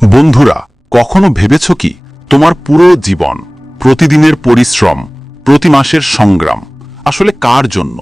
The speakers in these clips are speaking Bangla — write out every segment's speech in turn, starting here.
বন্ধুরা, কখনো ভেবেছ কি? তোমার পুরো জীবন, প্রতিদিনের পরিশ্রম, প্রতি মাসের সংগ্রাম, আসলে কার জন্য?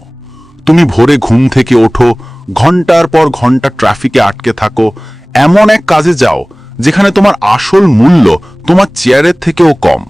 তুমি ভোরে ঘুম থেকে ওঠো, ঘণ্টার পর ঘণ্টা ট্রাফিকে আটকে থাকো, এমন এক কাজে যাও, যেখানে তোমার আসল মূল্য তোমার চেয়ারের থেকেও কম।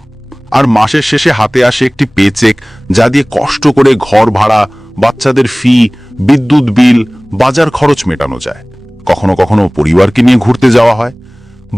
আর মাসের শেষে হাতে আসে একটি পেচেক, যা দিয়ে কষ্ট করে ঘর ভাড়া, বাচ্চাদের ফি বিদ্যুৎ বিল বাজার খরচ মেটানো যায়। কখনো কখনো পরিবারকে নিয়ে ঘুরতে যাওয়া হয়।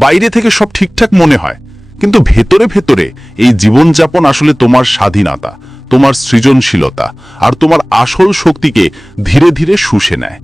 বাইরে থেকে সব ঠিকঠাক মনে হয়। কিন্তু ভেতরে ভেতরে এই জীবনযাপন আসলে তোমার স্বাধীনতা, তোমার সৃজনশীলতা আর তোমার আসল শক্তিকে ধীরে ধীরে শুষে নেয়।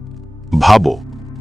ভাবো,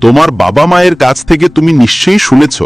তোমার বাবা মায়ের কাছ থেকে তুমি নিশ্চয়ই শুনেছ,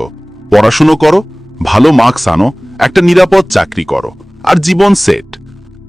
পড়াশুনো করো, ভালো মার্কস আনো, একটা নিরাপদ চাকরি করো আর জীবন সেট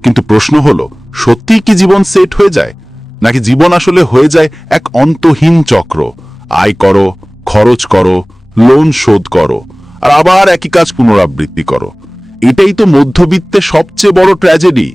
কিন্তু প্রশ্ন হলো, সত্যিই কি জীবন সেট হয়ে যায়? নাকি জীবন আসলে হয়ে যায় এক অন্তহীন চক্র? আয় করো, খরচ করো লোন শোধ করো, আর আবার একই কাজ পুনরাবৃত্তি করো। এটাই তো মধ্যবিত্তের সবচেয়ে বড় ট্র্যাজেডি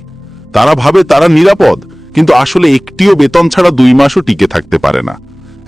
তারা ভাবে তারা নিরাপদ, কিন্তু আসলে একটিও বেতন ছাড়া দুই মাসও টিকে থাকতে পারে না।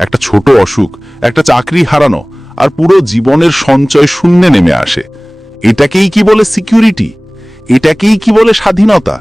একটা ছোট অসুখ, একটা চাকরি হারানো, আর পুরো জীবনের সঞ্চয় শূন্যে নেমে আসে। এটাকেই কি বলে সিকিউরিটি এটাকেই কি বলে স্বাধীনতা?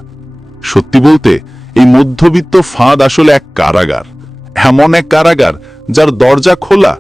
সত্যি বলতে, এই মধ্যবিত্ত ফাঁদ আসলে এক কারাগার। এমন এক কারাগার যার দরজা খোলা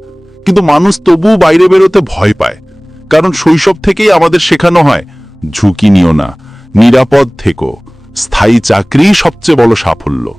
কিন্তু মানুষ তবুও বাইরে বেরোতে ভয় পায়। কারণ শৈশব থেকেই আমাদের শেখানো হয়, ঝুঁকি নিও না, নিরাপদ থেকো, স্থায়ী চাকরি সবচেয়ে বড় সাফল্য।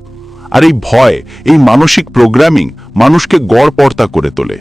আর এই ভয়, এই মানসিক প্রোগ্রামিং মানুষকে গড়পর্তা করে তোলে।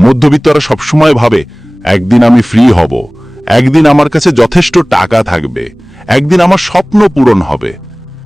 মধ্যবিত্তরা সবসময় ভাবে, একদিন আমি ফ্রি হব, একদিন আমার কাছে যথেষ্ট টাকা থাকবে, একদিন আমার স্বপ্ন পূরণ হবে।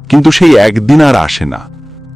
কিন্তু সেই একদিন আর আসে না।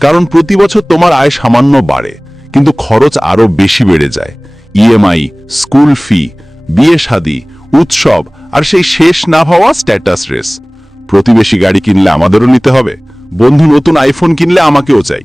কারণ প্রতি বছর তোমার আয় সামান্য বাড়ে। কিন্তু খরচ আরও বেশি বেড়ে যায়। ইএমআই স্কুল ফি বিয়ে শাদী, উৎসব আর সেই শেষ না হওয়া স্ট্যাটাস রেস প্রতিবেশী গাড়ি কিনলে আমাদেরও নিতে হবে। বন্ধু নতুন আইফোন কিনলে আমাকেও চাই।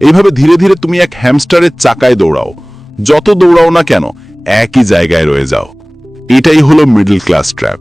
এইভাবে ধীরে ধীরে তুমি এক হ্যামস্টারের চাকায় দৌড়াও। যত দৌড়াও না কেন, একই জায়গায় রয়ে যাও। এটাই হলো মিডল ক্লাস ট্র্যাপ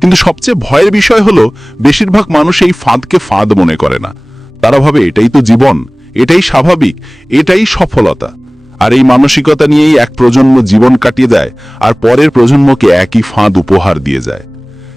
কিন্তু সবচেয়ে ভয়ের বিষয় হলো, বেশিরভাগ মানুষ এই ফাঁদকে ফাঁদ মনে করে না। তারা ভাবে এটাই তো জীবন। এটাই স্বাভাবিক, এটাই সফলতা। আর এই মানসিকতা নিয়েই এক প্রজন্ম জীবন কাটিয়ে দেয়, আর পরের প্রজন্মকে একই ফাঁদ উপহার দিয়ে যায়।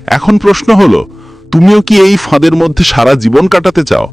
এখন প্রশ্ন হলো, তুমিও কি এই ফাঁদের মধ্যে সারা জীবন কাটাতে চাও?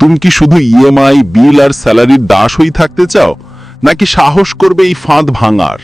তুমি কি শুধু ইএমআই বিল আর স্যালারির দাস হয়ে থাকতে চাও? নাকি সাহস করবে এই ফাঁদ ভাঙার?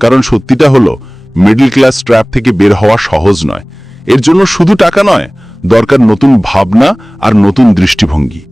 কারণ সত্যিটা হলো, মিডল ক্লাস ট্র্যাপ থেকে বের হওয়া সহজ নয়। এর জন্য শুধু টাকা নয়, দরকার নতুন ভাবনা আর নতুন দৃষ্টিভঙ্গি।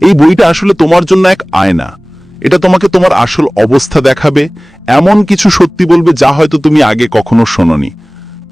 এই বইটা আসলে তোমার জন্য এক আয়না। এটা তোমাকে তোমার আসল অবস্থা দেখাবে। এমন কিছু সত্যি বলবে যা হয়তো তুমি আগে কখনো শোনোনি।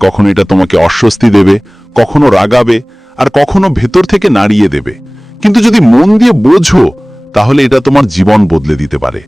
কখনো এটা তোমাকে অস্বস্তি দেবে, কখনো রাগাবে, আর কখনো ভেতর থেকে নাড়িয়ে দেবে। কিন্তু যদি মন দিয়ে বোঝো, তাহলে এটা তোমার জীবন বদলে দিতে পারে।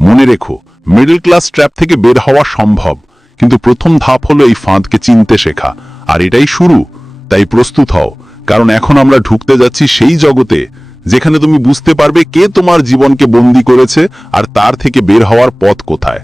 মনে রেখো মিডল ক্লাস ট্র্যাপ থেকে বের হওয়া সম্ভব, কিন্তু প্রথম ধাপ হলো এই ফাঁদকে চিনতে শেখা। আর এটাই শুরু, তাই প্রস্তুত হও। কারণ এখন আমরা ঢুকতে যাচ্ছি সেই জগতে যেখানে তুমি বুঝতে পারবে কে তোমার জীবনকে বন্দি করেছে আর তার থেকে বের হওয়ার পথ কোথায়।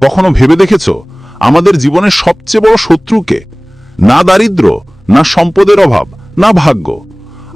কখনো ভেবে দেখেছ? আমাদের জীবনের সবচেয়ে বড় শত্রুকে না দারিদ্র, না সম্পদের অভাব, না ভাগ্য।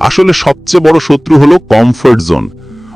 আসলে সবচেয়ে বড় শত্রু হলো কমফর্ট জোন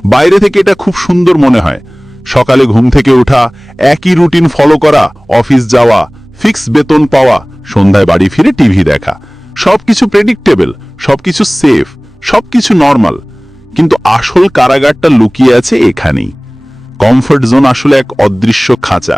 বাইরে থেকে এটা খুব সুন্দর মনে হয়। সকালে ঘুম থেকে ওঠা, একই রুটিন ফলো করা অফিস যাওয়া ফিক্স বেতন পাওয়া, সন্ধ্যায় বাড়ি ফিরে টিভি দেখা। সবকিছু প্রেডিক্টেবল সবকিছু সেফ সবকিছু নর্মাল কিন্তু আসল কারাগারটা লুকিয়ে আছে এখানেই। কমফর্ট জোন আসলে এক অদৃশ্য খাঁচা,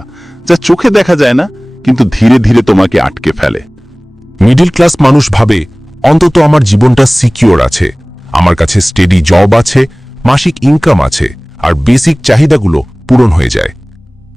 যা চোখে দেখা যায় না, কিন্তু ধীরে ধীরে তোমাকে আটকে ফেলে। মিডল ক্লাস মানুষ ভাবে, অন্তত আমার জীবনটা সিকিওর আছে, আমার কাছে স্টেডি জব আছে, মাসিক ইনকাম আছে, আর বেসিক চাহিদাগুলো পূরণ হয়ে যায়।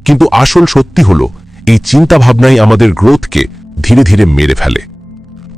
কিন্তু আসল সত্যি হলো, এই চিন্তা ভাবনাই আমাদের গ্রোথকে ধীরে ধীরে মেরে ফেলে।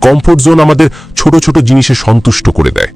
কমফোর্ট জোন আমাদের ছোট ছোট জিনিসে সন্তুষ্ট করে দেয়।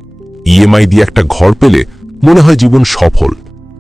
ইএমআই দিয়ে একটা ঘর পেলে মনে হয় জীবন সফল।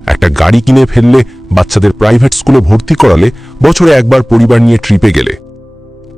একটা গাড়ি কিনে ফেললে, বাচ্চাদের প্রাইভেট স্কুলে ভর্তি করালে বছরে একবার পরিবার নিয়ে ট্রিপে গেলে।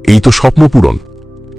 এই তো স্বপ্ন পূরণ।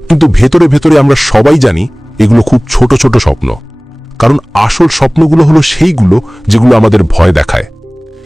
কিন্তু ভেতরে ভেতরে আমরা সবাই জানি এগুলো খুব ছোট ছোট স্বপ্ন। কারণ আসল স্বপ্নগুলো হলো সেইগুলো যেগুলো আমাদের ভয় দেখায়।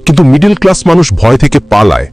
কিন্তু মিডল ক্লাস মানুষ ভয় থেকে পালায়।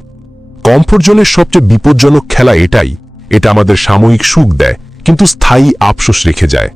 কমফোর্ট জোনের সবচেয়ে বিপজ্জনক খেলা এটাই। এটা আমাদের সাময়িক সুখ দেয়, কিন্তু স্থায়ী আফসোস রেখে যায়।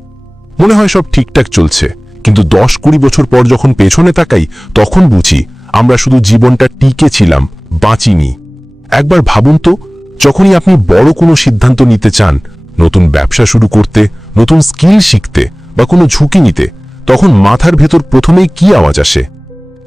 মনে হয় সব ঠিকঠাক চলছে। কিন্তু দশ কুড়ি বছর পর যখন পেছনে তাকাই, তখন বুঝি আমরা শুধু জীবনটা টিকে ছিলাম, বাঁচিনি। একবার ভাবুন তো, যখনই আপনি বড় কোনো সিদ্ধান্ত নিতে চান, নতুন ব্যবসা শুরু করতে, নতুন স্কিল শিখতে বা কোনো ঝুঁকি নিতে, তখন মাথার ভেতর প্রথমেই কি আওয়াজ আসে?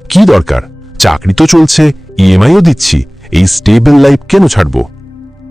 কি দরকার? চাকরি তো চলছে ইএমআইও দিচ্ছি, এই স্টেবল লাইফ কেন ছাড়ব?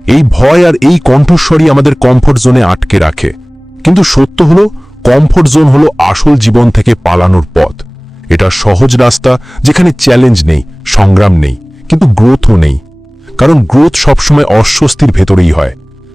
এই ভয় আর এই কণ্ঠস্বরই আমাদের কমফোর্ট জোনে আটকে রাখে। কিন্তু সত্য হলো কমফোর্ট জোন হলো আসল জীবন থেকে পালানোর পথ। এটা সহজ রাস্তা, যেখানে চ্যালেঞ্জ নেই, সংগ্রাম নেই, কিন্তু গ্রোথও নেই। কারণ গ্রোথ সবসময় অস্বস্তির ভেতরেই হয়।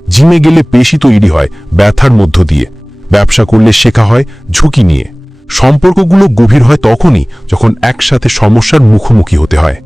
জিমে গেলে পেশি তৈরি হয় ব্যথার মধ্য দিয়ে। ব্যবসা করলে শেখা হয় ঝুঁকি নিয়ে। সম্পর্কগুলো গভীর হয় তখনই যখন একসাথে সমস্যার মুখোমুখি হতে হয়।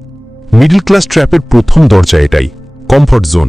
মিডল ক্লাস ট্র্যাপের প্রথম দরজা এটাই কমফর্ট জোন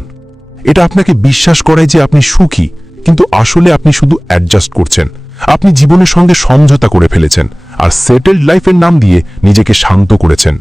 এটা আপনাকে বিশ্বাস করায় যে আপনি সুখী, কিন্তু আসলে আপনি শুধু অ্যাডজাস্ট করছেন। আপনি জীবনের সঙ্গে সমঝোতা করে ফেলেছেন আর সেটেলড লাইফের নাম দিয়ে নিজেকে শান্ত করেছেন।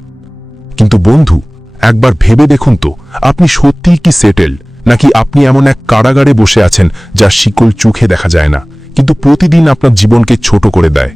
কিন্তু বন্ধু, একবার ভেবে দেখুন তো, আপনি সত্যিই কি সেটেলড নাকি আপনি এমন এক কারাগারে বসে আছেন যা শিকল চোখে দেখা যায় না, কিন্তু প্রতিদিন আপনার জীবনকে ছোট করে দেয়?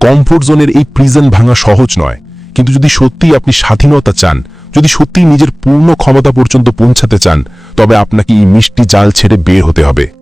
কমফোর্ট জোনের এই প্রিজন ভাঙা সহজ নয়, কিন্তু যদি সত্যিই আপনি স্বাধীনতা চান, যদি সত্যিই নিজের পূর্ণ ক্ষমতা পর্যন্ত পৌঁছাতে চান, তবে আপনাকে এই মিষ্টি জাল ছেড়ে বের হতে হবে।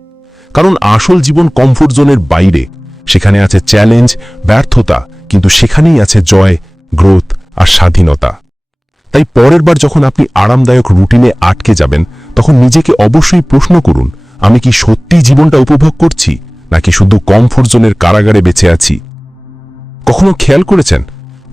কারণ আসল জীবন কমফোর্ট জোনের বাইরে। সেখানে আছে চ্যালেঞ্জ ব্যর্থতা, কিন্তু সেখানেই আছে জয় গ্রোথ আর স্বাধীনতা। তাই পরের বার যখন আপনি আরামদায়ক রুটিনে আটকে যাবেন, তখন নিজেকে অবশ্যই প্রশ্ন করুন, আমি কি সত্যিই জীবনটা উপভোগ করছি, নাকি শুধু কমফোর্ট জোনের কারাগারে বেঁচে আছি? কখনো খেয়াল করেছেন?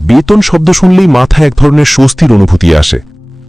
বেতন শব্দ শুনলেই মাথায় এক ধরনের স্বস্তির অনুভূতি আসে।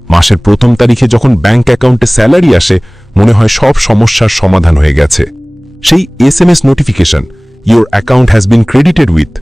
মাসের প্রথম তারিখে যখন ব্যাংক অ্যাকাউন্টে স্যালারি আসে, মনে হয় সব সমস্যার সমাধান হয়ে গেছে। সেই S M S notification your account has been credited with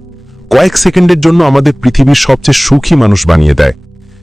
কয়েক সেকেন্ডের জন্য আমাদের পৃথিবীর সবচেয়ে সুখী মানুষ বানিয়ে দেয়।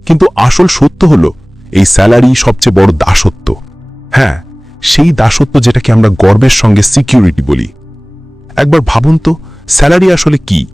কিন্তু আসল সত্য হল, এই স্যালারি সবচেয়ে বড় দাসত্ব। হ্যাঁ সেই দাসত্ব যেটাকে আমরা গর্বের সঙ্গে সিকিউরিটি বলি। একবার ভাবুন তো স্যালারি আসলে কি?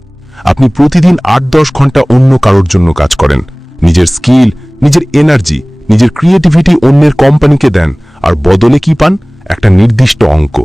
আপনি প্রতিদিন আট দশ ঘণ্টা অন্য কারোর জন্য কাজ করেন। নিজের স্কিল নিজের এনার্জি নিজের ক্রিয়েটিভিটি অন্যের কোম্পানিকে দেন। আর বদলে কি পান? একটা নির্দিষ্ট অঙ্ক।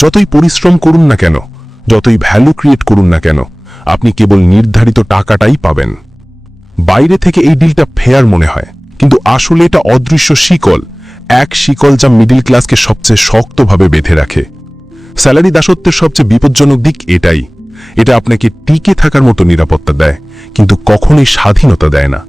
যতই পরিশ্রম করুন না কেন, যতই ভ্যালু ক্রিয়েট করুন না কেন, আপনি কেবল নির্ধারিত টাকাটাই পাবেন। বাইরে থেকে এই ডিলটা ফেয়ার মনে হয়, কিন্তু আসলে এটা অদৃশ্য শিকল, এক শিকল যা মিডিল ক্লাসকে সবচেয়ে শক্তভাবে বেঁধে রাখে। স্যালারি দাসত্বের সবচেয়ে বিপজ্জনক দিক এটাই, এটা আপনাকে টিকে থাকার মতো নিরাপত্তা দেয়, কিন্তু কখনোই স্বাধীনতা দেয় না।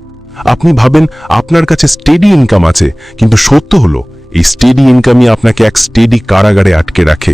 আপনি ভাবেন আপনার কাছে স্টেডি ইনকাম আছে, কিন্তু সত্য হলো, এই স্টেডি ইনকামই আপনাকে এক স্টেডি কারাগারে আটকে রাখে।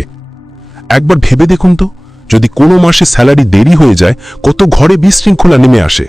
একবার ভেবে দেখুন তো, যদি কোনো মাসে স্যালারি দেরি হয়ে যায়, কত ঘরে বিশৃঙ্খলা নেমে আসে।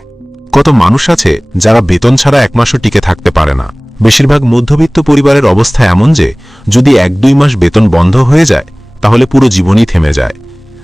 কত মানুষ আছে যারা বেতন ছাড়া এক মাসও টিকে থাকতে পারে না। বেশিরভাগ মধ্যবিত্ত পরিবারের অবস্থা এমন যে, যদি এক দুই মাস বেতন বন্ধ হয়ে যায়, তাহলে পুরো জীবনই থেমে যায়।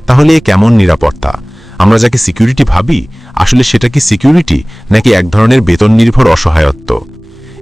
তাহলে এ কেমন নিরাপত্তা? আমরা যাকে সিকিউরিটি ভাবি, আসলে সেটা কি সিকিউরিটি, নাকি এক ধরনের বেতন নির্ভর অসহায়ত্ব?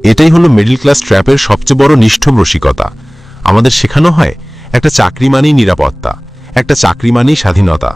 এটাই হলো মিডল ক্লাস ট্র্যাপের সবচেয়ে বড় নিষ্ঠম রসিকতা। আমাদের শেখানো হয়, একটা চাকরি মানেই নিরাপত্তা। একটা চাকরি মানেই স্বাধীনতা।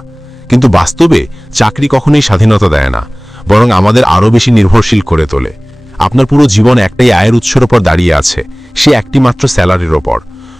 কিন্তু বাস্তবে চাকরি কখনোই স্বাধীনতা দেয় না, বরং আমাদের আরও বেশি নির্ভরশীল করে তোলে। আপনার পুরো জীবন একটাই আয়ের উৎসের ওপর দাঁড়িয়ে আছে, সে একটি মাত্র স্যালারির ওপর।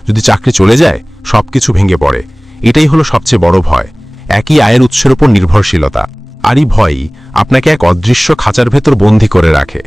যদি চাকরি চলে যায়, সবকিছু ভেঙে পড়ে। এটাই হলো সবচেয়ে বড় ভয়, একই আয়ের উৎসের ওপর নির্ভরশীলতা। আর এই ভয়ই আপনাকে এক অদৃশ্য খাঁচার ভেতর বন্দি করে রাখে।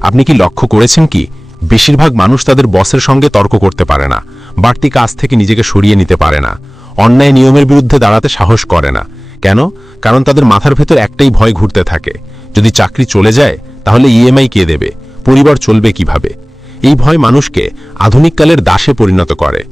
আপনি কি লক্ষ্য করেছেন কি, বেশিরভাগ মানুষ তাদের বসের সঙ্গে তর্ক করতে পারে না, বাড়তি কাজ থেকে নিজেকে সরিয়ে নিতে পারে না। অন্যায় নিয়মের বিরুদ্ধে দাঁড়াতে সাহস করে না। কেন? কারণ তাদের মাথার ভেতর একটাই ভয় ঘুরতে থাকে। যদি চাকরি চলে যায়, তাহলে ইএমআই কে দেবে? পরিবার চলবে কীভাবে? এই ভয় মানুষকে আধুনিককালের দাসে পরিণত করে।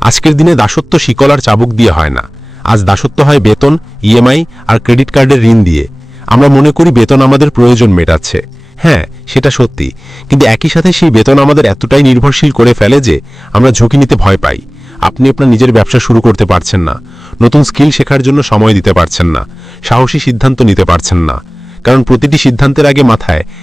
আজকের দিনে দাসত্ব শিকল আর চাবুক দিয়ে হয় না। আজ দাসত্ব হয় বেতন ইএমআই আর ক্রেডিট কার্ডের ঋণ দিয়ে। আমরা মনে করি বেতন আমাদের প্রয়োজন মেটাচ্ছে। হ্যাঁ সেটা সত্যি। কিন্তু একই সাথে সেই বেতন আমাদের এতটাই নির্ভরশীল করে ফেলে যে আমরা ঝুঁকি নিতে ভয় পাই। আপনি আপনার নিজের ব্যবসা শুরু করতে পারছেন না। নতুন স্কিল শেখার জন্য সময় দিতে পারছেন না। সাহসী সিদ্ধান্ত নিতে পারছেন না। কারণ প্রতিটি সিদ্ধান্তের আগে মাথায়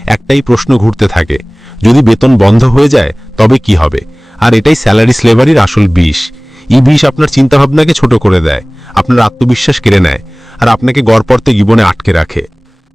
একটাই প্রশ্ন ঘুরতে থাকে। যদি বেতন বন্ধ হয়ে যায়, তবে কি হবে? আর এটাই স্যালারি স্লেভারির আসল বিষ। এই বিষ আপনার চিন্তাভাবনাকে ছোট করে দেয়, আপনার আত্মবিশ্বাস কেড়ে নেয়, আর আপনাকে গড়পড়তে জীবনে আটকে রাখে।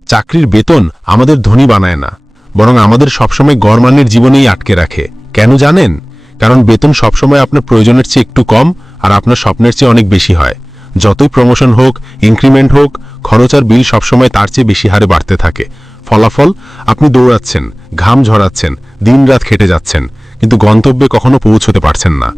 চাকরির বেতন আমাদের ধনী বানায় না, বরং আমাদের সবসময় গড়মানের জীবনেই আটকে রাখে। কেন জানেন? কারণ বেতন সবসময় আপনার প্রয়োজনের চেয়ে একটু কম আর আপনার স্বপ্নের চেয়ে অনেক বেশি হয়। যতই প্রমোশন হোক ইনক্রিমেন্ট হোক, খরচ আর বিল সবসময় তার চেয়ে বেশি হারে বাড়তে থাকে। ফলাফল, আপনি দৌড়াচ্ছেন, ঘাম ঝরাচ্ছেন, দিনরাত খেটে যাচ্ছেন, কিন্তু গন্তব্যে কখনো পৌঁছতে পারছেন না।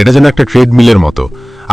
এটা যেন একটা ট্রেডমিলের মতো।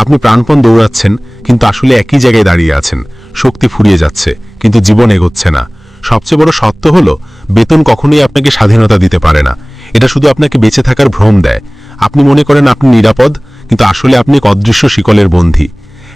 আপনি প্রাণপণ দৌড়াচ্ছেন, কিন্তু আসলে একই জায়গায় দাঁড়িয়ে আছেন। শক্তি ফুরিয়ে যাচ্ছে, কিন্তু জীবন এগোচ্ছে না। সবচেয়ে বড় সত্য হলো, বেতন কখনোই আপনাকে স্বাধীনতা দিতে পারে না। এটা শুধু আপনাকে বেঁচে থাকার ভ্রম দেয়। আপনি মনে করেন আপনি নিরাপদ, কিন্তু আসলে আপনি এক অদৃশ্য শিকলের বন্ধী।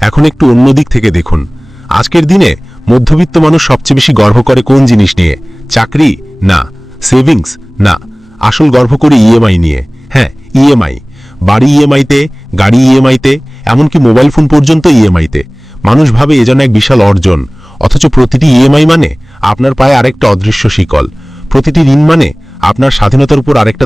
এখন একটু অন্য দিক থেকে দেখুন। আজকের দিনে মধ্যবিত্ত মানুষ সবচেয়ে বেশি গর্ব করে কোন জিনিস নিয়ে? চাকরি? না। সেভিংস? না। আসল গর্ব করে ইএমআই নিয়ে। হ্যাঁ ইএমআই। বাড়ি ইএমআইতে, গাড়ি ইএমআইতে, এমনকি মোবাইল ফোন পর্যন্ত ইএমআইতে। মানুষ ভাবে এ যেন এক বিশাল অর্জন। অথচ প্রতিটি ইএমআই মানে আপনার পায়ে আরেকটা অদৃশ্য শিকল। প্রতিটি ঋণ মানে আপনার স্বাধীনতার উপর আরেকটা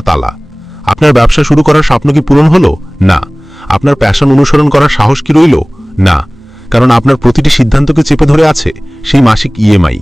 তালা। আপনার ব্যবসা শুরু করার স্বপ্ন কি পূরণ হলো? না। আপনার প্যাশন অনুসরণ করার সাহস কি রইল? না। কারণ আপনার প্রতিটি সিদ্ধান্তকে চেপে ধরে আছে সেই মাসিক ইএমআই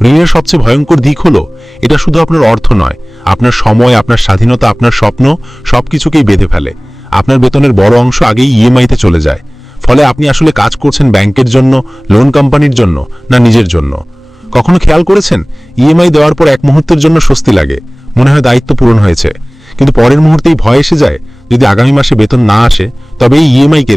ঋণের সবচেয়ে ভয়ঙ্কর দিক হলো, এটা শুধু আপনার অর্থ নয়। আপনার সময়, আপনার স্বাধীনতা, আপনার স্বপ্ন সবকিছুকেই বেঁধে ফেলে। আপনার বেতনের বড় অংশ আগেই ইএমআইতে চলে যায়। ফলে আপনি আসলে কাজ করছেন ব্যাংকের জন্য লোন কোম্পানির জন্য, না নিজের জন্য। কখনো খেয়াল করেছেন? ইএমআই দেওয়ার পর এক মুহূর্তের জন্য স্বস্তি লাগে। মনে হয় দায়িত্ব পূরণ হয়েছে। কিন্তু পরের মুহূর্তেই ভয় এসে যায় যদি আগামী মাসে বেতন না আসে, তবে এই ইএমআই কে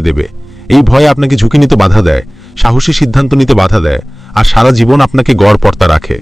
দেবে। এই ভয় আপনাকে ঝুঁকি নিতে বাধা দেয়, সাহসী সিদ্ধান্ত নিতে বাধা দেয়, আর সারা জীবন আপনাকে গড় পর্তা রাখে।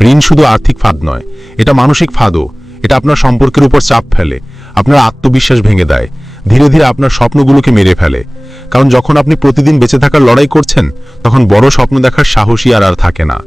ঋণ শুধু আর্থিক ফাঁদ নয়, এটা মানসিক ফাঁদও। এটা আপনার সম্পর্কের উপর চাপ ফেলে, আপনার আত্মবিশ্বাস ভেঙে দেয়, ধীরে ধীরে আপনার স্বপ্নগুলোকে মেরে ফেলে। কারণ যখন আপনি প্রতিদিন বেঁচে থাকার লড়াই করছেন, তখন বড় স্বপ্ন দেখার সাহসী আর আর থাকে না।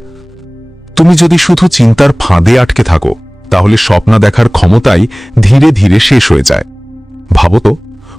তুমি যদি শুধু চিন্তার ফাঁদে আটকে থাকো তাহলে স্বপ্ন দেখার ক্ষমতাই ধীরে ধীরে শেষ হয়ে যায়। ভাবো তো,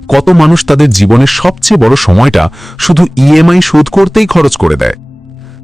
কত মানুষ তাদের জীবনের সবচেয়ে বড় সময়টা শুধু ইএমআই শোধ করতেই খরচ করে দেয়।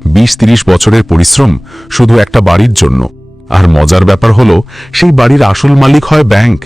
বিশ তিরিশ বছরের পরিশ্রম শুধু একটা বাড়ির জন্য। আর মজার ব্যাপার হলো, সেই বাড়ির আসল মালিক হয় ব্যাংক,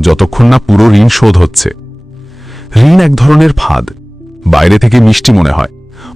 যতক্ষণ না পুরো ঋণ শোধ হচ্ছে। ঋণ এক ধরনের ফাঁদ, বাইরে থেকে মিষ্টি মনে হয়।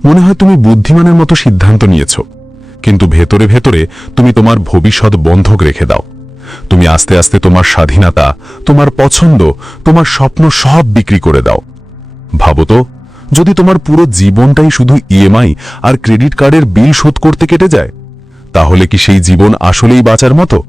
মনে হয় তুমি বুদ্ধিমানের মতো সিদ্ধান্ত নিয়েছ। কিন্তু ভেতরে ভেতরে তুমি তোমার ভবিষ্যৎ বন্ধক রেখে দাও। তুমি আস্তে আস্তে তোমার স্বাধীনতা, তোমার পছন্দ, তোমার স্বপ্ন সব বিক্রি করে দাও। ভাবো তো, যদি তোমার পুরো জীবনটাই শুধু ইএমআই আর ক্রেডিট কার্ডের বিল শোধ করতে কেটে যায়, তাহলে কি সেই জীবন আসলেই বাঁচার মতো?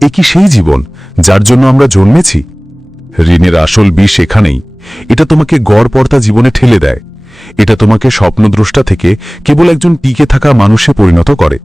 এ কি সেই জীবন যার জন্য আমরা জন্মেছি? ঋণের আসল বিষ এখানেই। এটা তোমাকে গড়পর্তা জীবনে ঠেলে দেয়। এটা তোমাকে স্বপ্নদ্রষ্টা থেকে কেবল একজন টিকে থাকা মানুষে পরিণত করে।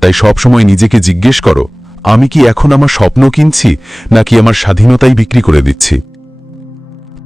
তাই সবসময় নিজেকে জিজ্ঞেস করো আমি কি এখন আমার স্বপ্ন কিনছি, নাকি আমার স্বাধীনতাই বিক্রি করে দিচ্ছি?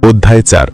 অধ্যায় চার,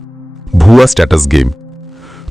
ভুয়া স্ট্যাটাস গেম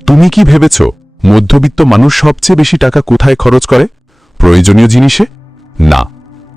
তুমি কি ভেবেছ, মধ্যবিত্ত মানুষ সবচেয়ে বেশি টাকা কোথায় খরচ করে? প্রয়োজনীয় জিনিসে? না।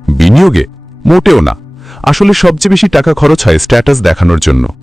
বিনিয়োগে? মোটেও না। আসলে সবচেয়ে বেশি টাকা খরচ হয় স্ট্যাটাস দেখানোর জন্য।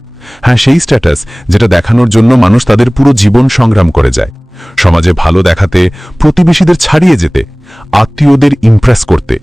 হ্যাঁ সেই স্ট্যাটাস যেটা দেখানোর জন্য মানুষ তাদের পুরো জীবন সংগ্রাম করে যায়। সমাজে ভালো দেখাতে, প্রতিবেশীদের ছাড়িয়ে যেতে, আত্মীয়দের ইমপ্রেস করতে।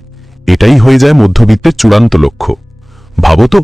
এটাই হয়ে যায় মধ্যবিত্তের চূড়ান্ত লক্ষ্য। ভাবো তো,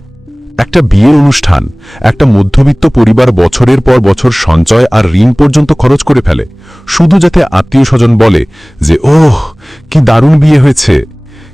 একটা বিয়ের অনুষ্ঠান, একটা মধ্যবিত্ত পরিবার বছরের পর বছর সঞ্চয় আর ঋণ পর্যন্ত খরচ করে ফেলে, শুধু যাতে আত্মীয় স্বজন বলে যে, ওহ, কি দারুণ বিয়ে হয়েছে।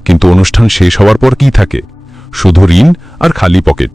কিন্তু অনুষ্ঠান শেষ হওয়ার পর কি থাকে? শুধু ঋণ আর খালি পকেট।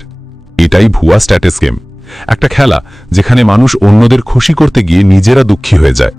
এটাই ভুয়া স্ট্যাটাস গেম একটা খেলা যেখানে মানুষ অন্যদের খুশি করতে গিয়ে নিজেরা দুঃখী হয়ে যায়।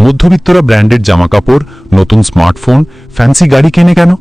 মধ্যবিত্তরা ব্র্যান্ডেড জামাকাপড়, নতুন স্মার্টফোন ফ্যান্সি গাড়ি কেনে কেন?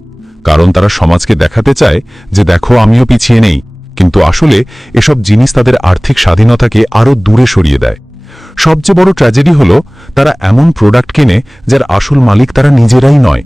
কারণ তারা সমাজকে দেখাতে চায় যে দেখো আমিও পিছিয়ে নেই। কিন্তু আসলে এসব জিনিস তাদের আর্থিক স্বাধীনতাকে আরও দূরে সরিয়ে দেয়। সবচেয়ে বড় ট্র্যাজেডি হলো তারা এমন প্রোডাক্ট কেনে যার আসল মালিক তারা নিজেরাই নয়।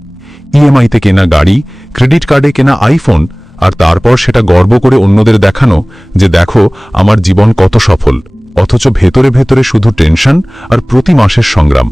ইএমআইতে কেনা গাড়ি, ক্রেডিট কার্ডে কেনা আইফোন, আর তারপর সেটা গর্ব করে অন্যদের দেখানো যে দেখো, আমার জীবন কত সফল। অথচ ভেতরে ভেতরে শুধু টেনশন আর প্রতি মাসের সংগ্রাম।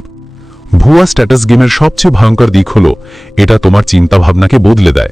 ভুয়া স্ট্যাটাস গেমের সবচেয়ে ভয়ঙ্কর দিক হল, এটা তোমার চিন্তাভাবনাকে বদলে দেয়।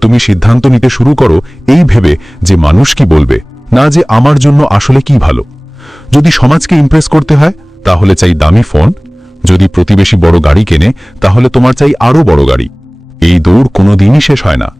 তুমি সিদ্ধান্ত নিতে শুরু করো এই ভেবে যে মানুষ কি বলবে, না যে আমার জন্য আসলে কি ভালো। যদি সমাজকে ইমপ্রেস করতে হয়, তাহলে চাই দামি ফোন যদি প্রতিবেশী বড় গাড়ি কেনে, তাহলে তোমার চাই আরও বড় গাড়ি। এই দৌড় কোনোদিনই শেষ হয় না।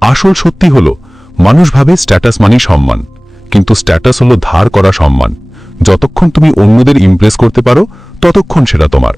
আসল সত্যি হল, মানুষ ভাবে স্ট্যাটাস মানি সম্মান। কিন্তু স্ট্যাটাস হলো ধার করা সম্মান। যতক্ষণ তুমি অন্যদের ইমপ্রেস করতে পারো, ততক্ষণ সেটা তোমার।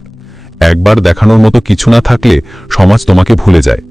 একবার দেখানোর মতো কিছু না থাকলে সমাজ তোমাকে ভুলে যায়।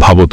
ভাবো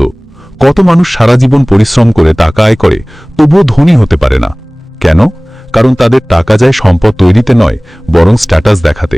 কত মানুষ সারা জীবন পরিশ্রম করে টাকা আয় করে, তবুও ধনী হতে পারে না। কেন? কারণ তাদের টাকা যায় সম্পদ তৈরিতে নয়, বরং স্ট্যাটাস দেখাতে।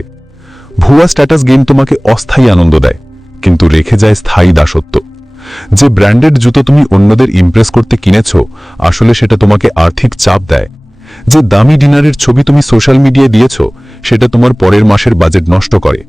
ভুয়া স্ট্যাটাস গেম তোমাকে অস্থায়ী আনন্দ দেয়, কিন্তু রেখে যায় স্থায়ী দাসত্ব। যে ব্র্যান্ডেড জুতো তুমি অন্যদের ইমপ্রেস করতে কিনেছ, আসলে সেটা তোমাকে আর্থিক চাপ দেয়। যে দামি ডিনারের ছবি তুমি সোশ্যাল মিডিয়ায় দিয়েছ সেটা তোমার পরের মাসের বাজেট নষ্ট করে।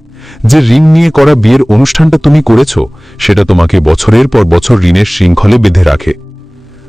যে ঋণ নিয়ে করা বিয়ের অনুষ্ঠানটা তুমি করেছ, সেটা তোমাকে বছরের পর বছর ঋণের শৃঙ্খলে বেঁধে রাখে।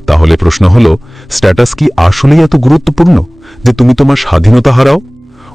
তাহলে প্রশ্ন হলো স্ট্যাটাস কি আসলেই এত গুরুত্বপূর্ণ? যে তুমি তোমার স্বাধীনতা হারাও?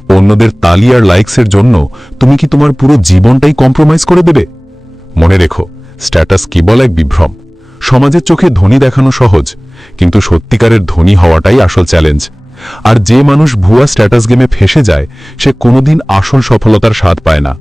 অন্যদের তালি আর লাইকসের জন্য তুমি কি তোমার পুরো জীবনটাই কম্প্রোমাইজ করে দেবে? মনে রেখো স্ট্যাটাস কেবল এক বিভ্রম। সমাজের চোখে ধনী দেখানো সহজ, কিন্তু সত্যিকারের ধনী হওয়াটাই আসল চ্যালেঞ্জ আর যে মানুষ ভুয়া স্ট্যাটাস গেমে ফেসে যায়, সে কোনোদিন আসল সফলতার স্বাদ পায় না।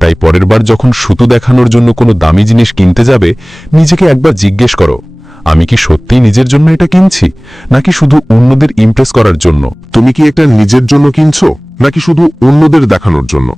তাই পরের বার যখন সুতো দেখানোর জন্য কোনো দামি জিনিস কিনতে যাবে, নিজেকে একবার জিজ্ঞেস করো, আমি কি সত্যিই নিজের জন্য এটা কিনছি? নাকি শুধু অন্যদের ইমপ্রেস করার জন্য? তুমি কি একটা নিজের জন্য কিনছো? নাকি শুধু অন্যদের দেখানোর জন্য?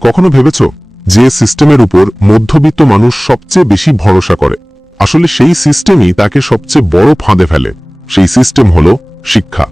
কখনো ভেবেছ যে সিস্টেমের উপর মধ্যবিত্ত মানুষ সবচেয়ে বেশি ভরসা করে? আসলে সেই সিস্টেমই তাকে সবচেয়ে বড় ফাঁদে ফেলে। সেই সিস্টেম হলো শিক্ষা।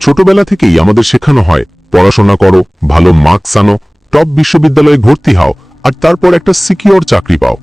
ছোটবেলা থেকেই আমাদের শেখানো হয়, পড়াশোনা করো, ভালো মার্কস আনো টপ বিশ্ববিদ্যালয়ে ভর্তি হও, আর তারপর একটা সিকিওর চাকরি পাও।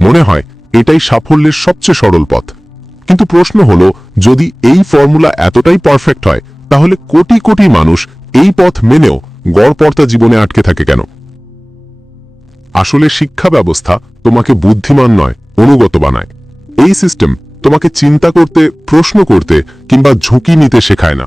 মনে হয় এটাই সাফল্যের সবচেয়ে সরল পথ। কিন্তু প্রশ্ন হলো, যদি এই ফর্মুলা এতটাই পারফেক্ট হয়, তাহলে কোটি কোটি মানুষ এই পথ মেনেও গড়পর্তা জীবনে আটকে থাকে কেন? আসলে শিক্ষা ব্যবস্থা তোমাকে বুদ্ধিমান নয়, অনুগত বানায়। এই সিস্টেম তোমাকে চিন্তা করতে, প্রশ্ন করতে কিংবা ঝুঁকি নিতে শেখায় না।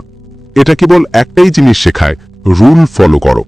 এটা কেবল একটাই জিনিস শেখায়, রুল ফলো করো।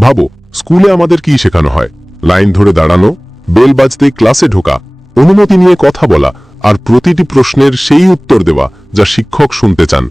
ভাবো, স্কুলে আমাদের কি শেখানো হয়? লাইন ধরে দাঁড়ানো, বেল বাজতেই ক্লাসে ঢোকা, অনুমতি নিয়ে কথা বলা আর প্রতিটি প্রশ্নের সেই উত্তর দেওয়া যা শিক্ষক শুনতে চান।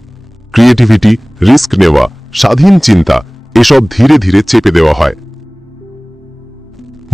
ক্রিয়েটিভিটি, রিস্ক নেওয়া, স্বাধীন চিন্তা, এসব ধীরে ধীরে চেপে দেওয়া হয়।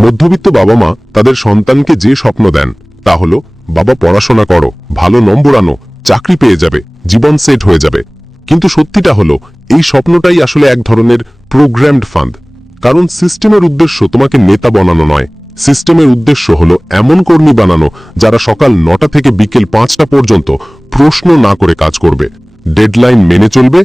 মধ্যবিত্ত বাবা মা তাদের সন্তানকে যে স্বপ্ন দেন তা হলো, বাবা পড়াশোনা করো, ভালো নম্বর আনো, চাকরি পেয়ে যাবে, জীবন সেট হয়ে যাবে। কিন্তু সত্যিটা হলো, এই স্বপ্নটাই আসলে এক ধরনের প্রোগ্রামড ফান্ড কারণ সিস্টেমের উদ্দেশ্য তোমাকে নেতা বানানো নয়। সিস্টেমের উদ্দেশ্য হলো এমন কর্মী বানানো, যারা সকাল নটা থেকে বিকেল পাঁচটা পর্যন্ত প্রশ্ন না করে কাজ করবে ডেডলাইন মেনে চলবে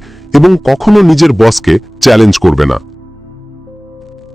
এবং কখনো নিজের বসকে চ্যালেঞ্জ করবে না।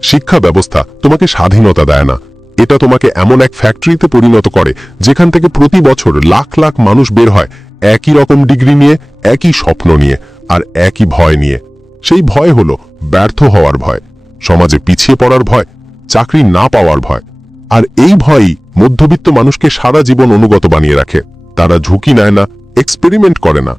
শিক্ষা ব্যবস্থা তোমাকে স্বাধীনতা দেয় না। এটা তোমাকে এমন এক ফ্যাক্টরিতে পরিণত করে, যেখান থেকে প্রতি বছর লাখ লাখ মানুষ বের হয় একই রকম ডিগ্রি নিয়ে, একই স্বপ্ন নিয়ে, আর একই ভয় নিয়ে। সেই ভয় হলো ব্যর্থ হওয়ার ভয়, সমাজে পিছিয়ে পড়ার ভয়, চাকরি না পাওয়ার ভয়। আর এই ভয়ই মধ্যবিত্ত মানুষকে সারা জীবন অনুগত বানিয়ে রাখে। তারা ঝুঁকি নেয় না এক্সপেরিমেন্ট করে না,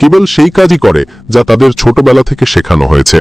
কেবল সেই কাজই করে যা তাদের ছোটবেলা থেকে শেখানো হয়েছে।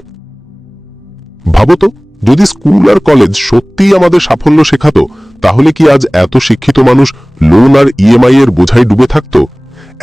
ভাবতো যদি স্কুল আর কলেজ সত্যিই আমাদের সাফল্য শেখাতো, তাহলে কি আজ এত শিক্ষিত মানুষ লোন আর ইএমআই এর বোঝাই ডুবে থাকতো?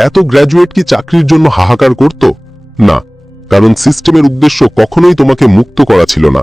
এত গ্র্যাজুয়েট কি চাকরির জন্য হাহাকার করত? না, কারণ সিস্টেমের উদ্দেশ্য কখনোই তোমাকে মুক্ত করা ছিল না।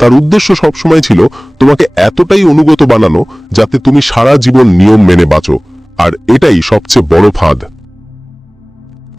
তার উদ্দেশ্য সবসময় ছিল তোমাকে এতটাই অনুগত বানানো যাতে তুমি সারা জীবন নিয়ম মেনে বাঁচো, আর এটাই সবচেয়ে বড় ফাঁদ।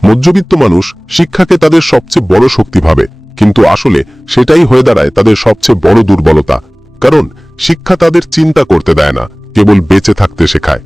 মধ্যবিত্ত মানুষ শিক্ষাকে তাদের সবচেয়ে বড় শক্তি ভাবে। কিন্তু আসলে সেটাই হয়ে দাঁড়ায় তাদের সবচেয়ে বড় দুর্বলতা। কারণ শিক্ষা তাদের চিন্তা করতে দেয় না, কেবল বেঁচে থাকতে শেখায়।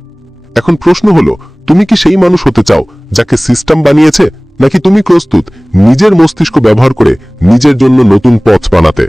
এখন প্রশ্ন হলো, তুমি কি সেই মানুষ হতে চাও যাকে সিস্টেম বানিয়েছে, নাকি তুমি প্রস্তুত নিজের মস্তিষ্ক ব্যবহার করে নিজের জন্য নতুন পথ বানাতে?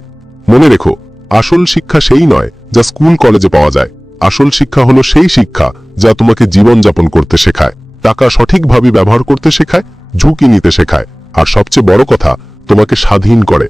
মনে রেখো, আসল শিক্ষা সেই নয় যা স্কুল কলেজে পাওয়া যায়। আসল শিক্ষা হলো সেই শিক্ষা যা তোমাকে জীবন যাপন করতে শেখায়। টাকা সঠিকভাবে ব্যবহার করতে শেখায়, ঝুঁকি নিতে শেখায়। আর সবচেয়ে বড় কথা তোমাকে স্বাধীন করে।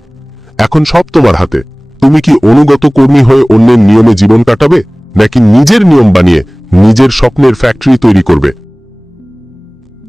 এখন সব তোমার হাতে। তুমি কি অনুগত কর্মী হয়ে অন্যের নিয়মে জীবন কাটাবে, নাকি নিজের নিয়ম বানিয়ে নিজের স্বপ্নের ফ্যাক্টরি তৈরি করবে?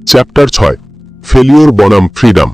চ্যাপ্টার ছয় ফেলিওর বনাম ফ্রিডম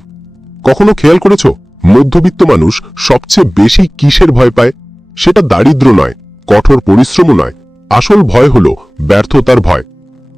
কখনো খেয়াল করেছ? মধ্যবিত্ত মানুষ সবচেয়ে বেশি কিসের ভয় পায়? সেটা দারিদ্র নয়, কঠোর পরিশ্রমও নয়। আসল ভয় হল ব্যর্থতার ভয়।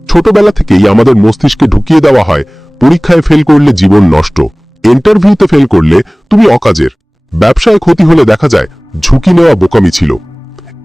ছোটবেলা থেকেই আমাদের মস্তিষ্কে ঢুকিয়ে দেওয়া হয়, পরীক্ষায় ফেল করলে জীবন নষ্ট। ইন্টারভিউতে ফেল করলে তুমি অকাজের। ব্যবসায় ক্ষতি হলে দেখা যায় ঝুঁকি নেওয়া বোকামি ছিল।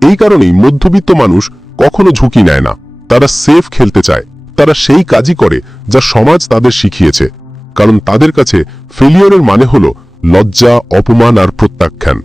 এই কারণেই মধ্যবিত্ত মানুষ কখনো ঝুঁকি নেয় না। তারা সেফ খেলতে চায়। তারা সেই কাজই করে যা সমাজ তাদের শিখিয়েছে। কারণ তাদের কাছে ফেলিওরের মানে হল লজ্জা, অপমান আর প্রত্যাখ্যান।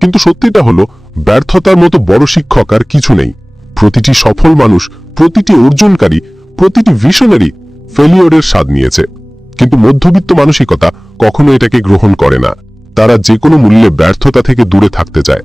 কিন্তু সত্যিটা হলো, ব্যর্থতার মতো বড় শিক্ষক আর কিছু নেই। প্রতিটি সফল মানুষ, প্রতিটি অর্জনকারী, প্রতিটি ভিশনারি ফেলিওরের স্বাদ নিয়েছে। কিন্তু মধ্যবিত্ত মানসিকতা কখনো এটাকে গ্রহণ করে না। তারা যে কোনো মূল্যে ব্যর্থতা থেকে দূরে থাকতে চায়।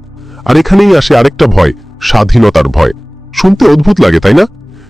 আর এখানেই আসে আরেকটা ভয়, স্বাধীনতার ভয়। শুনতে অদ্ভুত লাগে, তাই না?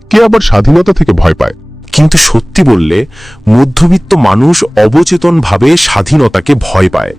কে আবার স্বাধীনতা থেকে ভয় পায়? কিন্তু সত্যি বললে, মধ্যবিত্ত মানুষ অবচেতনভাবে স্বাধীনতাকে ভয় পায়।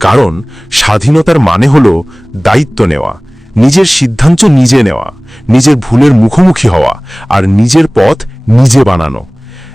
কারণ স্বাধীনতার মানে হল দায়িত্ব নেওয়া, নিজের সিদ্ধান্ত নিজে নেওয়া, নিজের ভুলের মুখোমুখি হওয়া, আর নিজের পথ নিজে বানানো।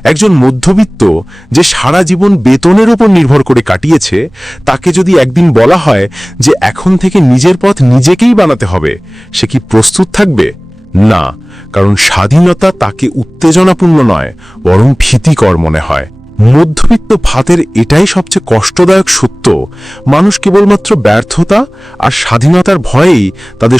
একজন মধ্যবিত্ত যে সারা জীবন বেতনের উপর নির্ভর করে কাটিয়েছে, তাকে যদি একদিন বলা হয় যে এখন থেকে নিজের পথ নিজেকেই বানাতে হবে, সে কি প্রস্তুত থাকবে? না, কারণ স্বাধীনতা তাকে উত্তেজনাপূর্ণ নয়, বরং ভীতিকর মনে হয়। মধ্যবিত্ত ভাতের এটাই সবচেয়ে কষ্টদায়ক সত্য, মানুষ কেবলমাত্র ব্যর্থতা আর স্বাধীনতার ভয়েই তাদের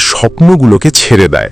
স্বপ্নগুলোকে ছেড়ে দেয়।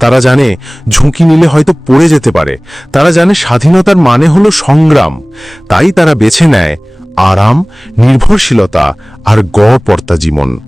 তারা জানে ঝুঁকি নিলে হয়তো পড়ে যেতে পারে। তারা জানে স্বাধীনতার মানে হলো সংগ্রাম। তাই তারা বেছে নেয় আরাম, নির্ভরশীলতা আর গড়পর্তা জীবন।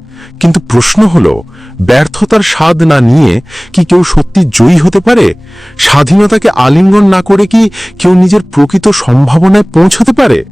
কিন্তু প্রশ্ন হলো, ব্যর্থতার স্বাদ না নিয়ে কি কেউ সত্যি জয়ী হতে পারে? স্বাধীনতাকে আলিঙ্গন না করে কি কেউ নিজের প্রকৃত সম্ভাবনায় পৌঁছতে পারে?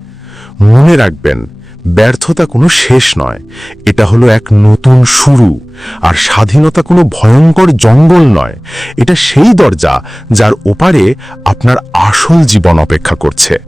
মনে রাখবেন ব্যর্থতা কোনো শেষ নয়। এটা হলো এক নতুন শুরু। আর স্বাধীনতা কোনো ভয়ঙ্কর জঙ্গল নয়। এটা সেই দরজা যার ওপারে আপনার আসল জীবন অপেক্ষা করছে।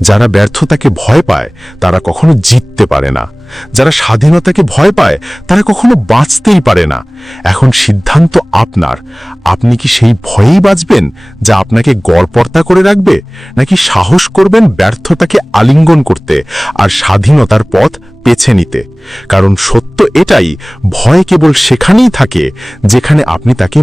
যারা ব্যর্থতাকে ভয় পায়, তারা কখনো জিততে পারে না। যারা স্বাধীনতাকে ভয় পায়, তারা কখনো বাঁচতেই পারে না। এখন সিদ্ধান্ত আপনার। আপনি কি সেই ভয়েই বাঁচবেন, যা আপনাকে গড়পর্তা করে রাখবে, নাকি সাহস করবেন ব্যর্থতাকে আলিঙ্গন করতে আর স্বাধীনতার পথ বেছে নিতে? কারণ সত্য এটাই, ভয় কেবল সেখানেই থাকে, যেখানে আপনি তাকে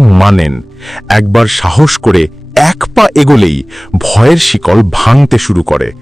মানেন। একবার সাহস করে এক পা এগোলেই ভয়ের শিকল ভাঙতে শুরু করে।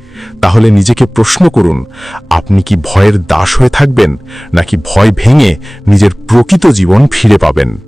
তাহলে নিজেকে প্রশ্ন করুন, আপনি কি ভয়ের দাস হয়ে থাকবেন, নাকি ভয় ভেঙে নিজের প্রকৃত জীবন ফিরে পাবেন?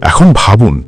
এখন ভাবুন,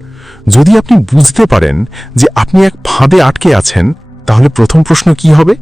যদি আপনি বুঝতে পারেন যে আপনি এক ফাঁদে আটকে আছেন, তাহলে প্রথম প্রশ্ন কি হবে?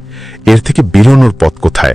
এর থেকে বেরোনোর পথ কোথায়?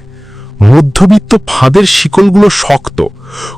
মধ্যবিত্ত ফাঁদের শিকলগুলো শক্ত।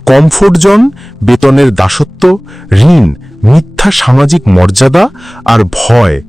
কমফোর্ট জোন, বেতনের দাসত্ব, ঋণ, মিথ্যা সামাজিক মর্যাদা আর ভয়।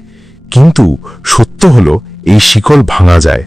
কিন্তু সত্য হলো, এই শিকল ভাঙা যায়।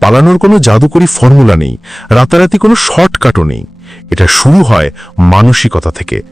পালানোর কোনো জাদুকরি ফর্মুলা নেই, রাতারাতি কোনো শর্টকাটও নেই। এটা শুরু হয় মানসিকতা থেকে।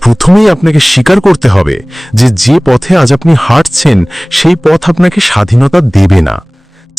প্রথমেই আপনাকে স্বীকার করতে হবে যে যে পথে আজ আপনি হাঁটছেন, সেই পথ আপনাকে স্বাধীনতা দেবে না।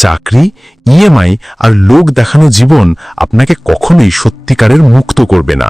চাকরি ইএমআই আর লোক দেখানো জীবন আপনাকে কখনোই সত্যিকারের মুক্ত করবে না।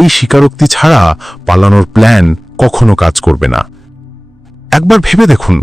এই স্বীকারোক্তি ছাড়া পালানোর প্ল্যান কখনো কাজ করবে না। একবার ভেবে দেখুন,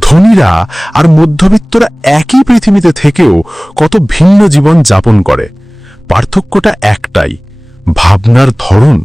ধনীরা আর মধ্যবিত্তরা একই পৃথিবীতে থেকেও কত ভিন্ন জীবন যাপন করে। পার্থক্যটা একটাই, ভাবনার ধরন।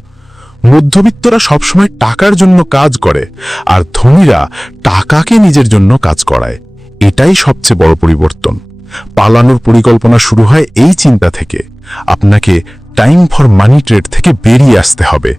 মধ্যবিত্তরা সবসময় টাকার জন্য কাজ করে আর ধনীরা টাকাকে নিজের জন্য কাজ করায়। এটাই সবচেয়ে বড় পরিবর্তন। পালানোর পরিকল্পনা শুরু হয় এই চিন্তা থেকে। আপনাকে টাইম ফর মানি ট্রেড থেকে বেরিয়ে আসতে হবে।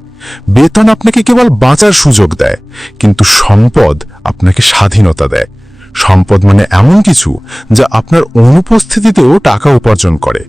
বেতন আপনাকে কেবল বাঁচার সুযোগ দেয়, কিন্তু সম্পদ আপনাকে স্বাধীনতা দেয়। সম্পদ মানে এমন কিছু যা আপনার অনুপস্থিতিতেও টাকা উপার্জন করে।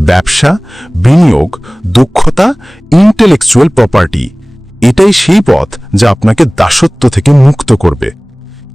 ব্যবসা, বিনিয়োগ, দক্ষতা ইন্টেলেকচুয়াল প্রপার্টি এটাই সেই পথ যা আপনাকে দাসত্ব থেকে মুক্ত করবে।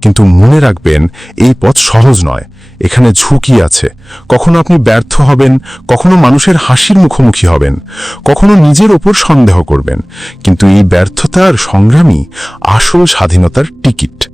কিন্তু মনে রাখবেন, এই পথ সহজ নয়। এখানে ঝুঁকি আছে। কখনো আপনি ব্যর্থ হবেন, কখনো মানুষের হাসির মুখোমুখি হবেন, কখনো নিজের ওপর সন্দেহ করবেন। কিন্তু এই ব্যর্থতার সংগ্রামী আসল স্বাধীনতার টিকিট।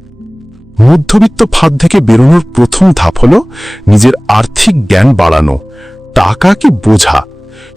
মধ্যবিত্ত ফাঁদ থেকে বেরোনোর প্রথম ধাপ হল নিজের আর্থিক জ্ঞান বাড়ানো। টাকা কি বোঝা?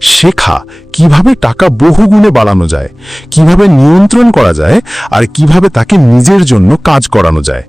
শেখা, কীভাবে টাকা বহুগুণে বাড়ানো যায়? কীভাবে নিয়ন্ত্রণ করা যায়? আর কীভাবে তাকে নিজের জন্য কাজ করানো যায়?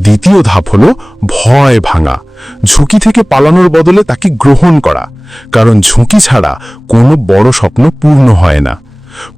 দ্বিতীয় ধাপ হল ভয় ভাঙা। ঝুঁকি থেকে পালানোর বদলে তাকে গ্রহণ করা। কারণ ঝুঁকি ছাড়া কোনো বড় স্বপ্ন পূর্ণ হয় না।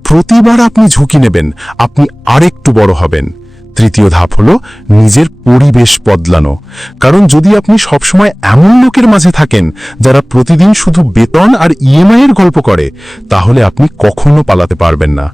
প্রতিবার আপনি ঝুঁকি নেবেন, আপনি আরেকটু বড় হবেন। তৃতীয় ধাপ হলো নিজের পরিবেশ বদলানো। কারণ যদি আপনি সবসময় এমন লোকের মাঝে থাকেন যারা প্রতিদিন শুধু বেতন আর ইএমআই এর গল্প করে, তাহলে আপনি কখনো পালাতে পারবেন না।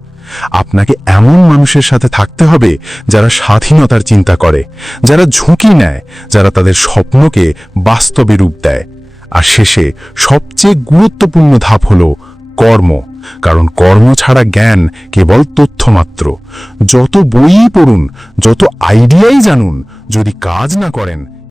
আপনাকে এমন মানুষের সাথে থাকতে হবে যারা স্বাধীনতার চিন্তা করে, যারা ঝুঁকি নেয়, যারা তাদের স্বপ্নকে বাস্তবে রূপ দেয়। আর শেষে সবচেয়ে গুরুত্বপূর্ণ ধাপ হলো কর্ম। কারণ কর্ম ছাড়া জ্ঞান কেবল তথ্য মাত্র যত বই পড়ুন, যত আইডিয়াই জানুন, যদি কাজ না করেন